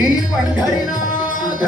पंढरीनाथ.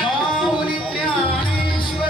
माऊली ज्ञानेश्वर.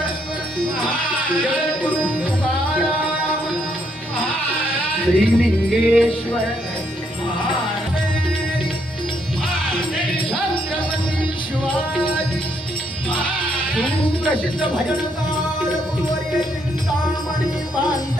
जगद्गुरु तुकाराम श्रीलिंगेश्वर छत्रपती शिवाजी. सुप्रसिद्ध भजनकार.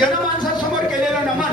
जनमानसासमोर केलेलं नमन.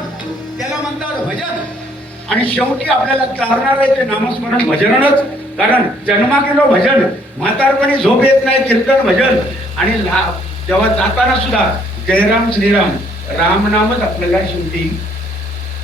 त्याला म्हणतात भजन. आणि शेवटी आपल्याला चालणार आहे ते नामस्मरण भजनच. कारण जन्मा केलो भजन म्हातारपणी झोप येत नाही कीर्तन भजन. आणि ला- तेव्हा जाताना सुद्धा जयराम श्रीराम रामनामच आपल्याला शेवटी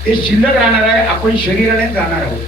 ते शिल्लक राहणार आहे आपण शरीराने जाणार आहोत.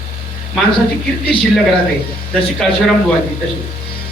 माणसाची कीर्ती शिल्लक राहते. जशी काशीराम बुवाची तशी.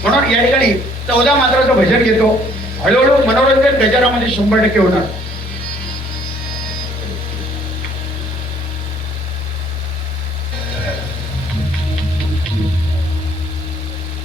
म्हणून या ठिकाणी चौदा मात्राचं भजन घेतो. हळूहळू मनोरंजन गजारामध्ये शंभर टक्के होणार.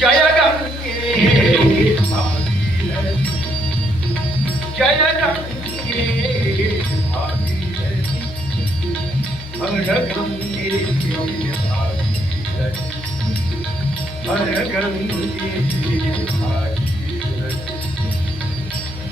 జయ గంగే జయ గంగే హర గంగే హర గంగే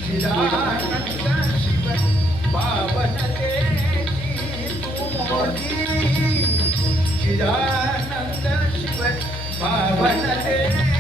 శివానంద శివ चिदानंद शिव पावन जय.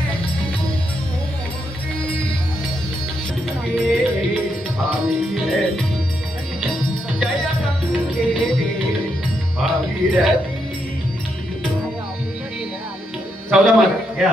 भागीरथी चौदा मार्ग घ्या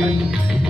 Música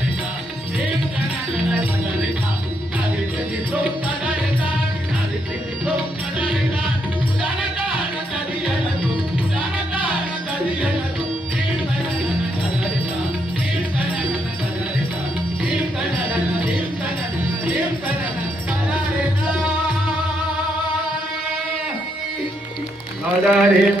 तननन